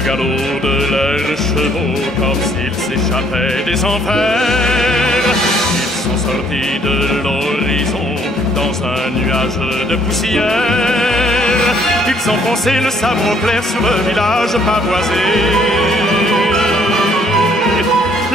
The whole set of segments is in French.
galop de leurs chevaux comme s'ils s'échappaient des enfers. Ils sont sortis de l'horizon dans un nuage de poussière. Ils ont foncé le sabre au clair sur le village pavoisé.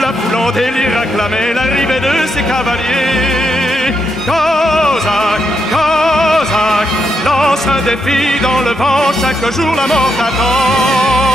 La foule en délire acclamait l'arrivée de ces cavaliers. Cosaque, Cosaque, lance un défi dans le vent, chaque jour la mort t'attend.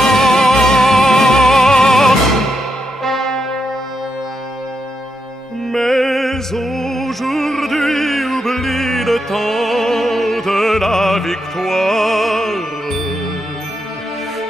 Mais aujourd'hui oublie le temps de la victoire.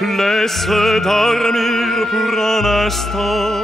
Laisse dormir pour un instant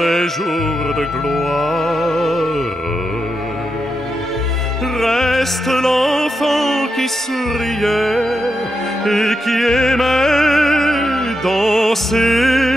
les jours de gloire. Reste l'enfant qui souriait et qui aimait danser.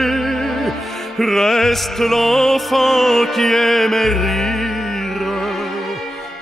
Reste l'enfant qui aimait rire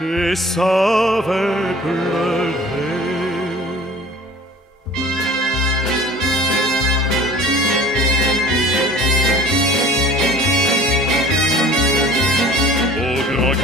et savait pleurer.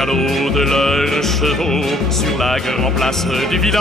De leurs chevaux sur la grande place du village,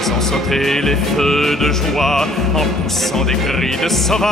ils ont sauté les feux de joie en poussant des cris de sauvages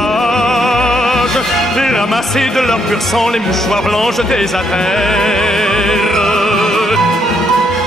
et ramassé de leur pur sang les mouchoirs blancs jetés à.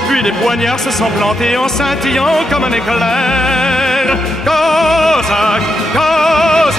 Puis des poignards se sont plantés en scintillant comme un éclair. Cosaque, Cosaque,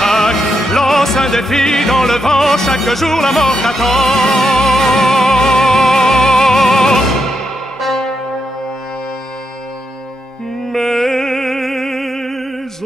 défi dans le vent, chaque jour la mort t'attend. Mais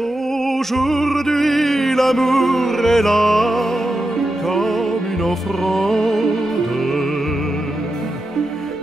aujourd'hui l'amour est là comme une offrande.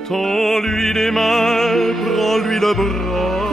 Tends-lui les mains, prends-lui le bras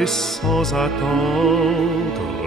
et sans attendre.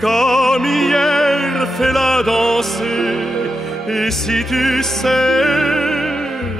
Comme hier, fais-la danser et si tu sais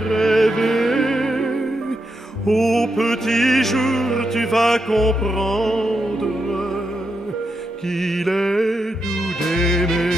rêver, au petit jour tu vas comprendre qu'il est doux d'aimer.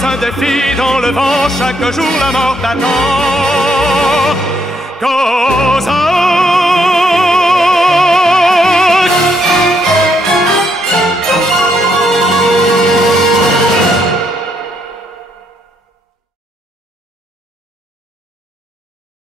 Lance un défi dans le vent, chaque jour la mort t'attend.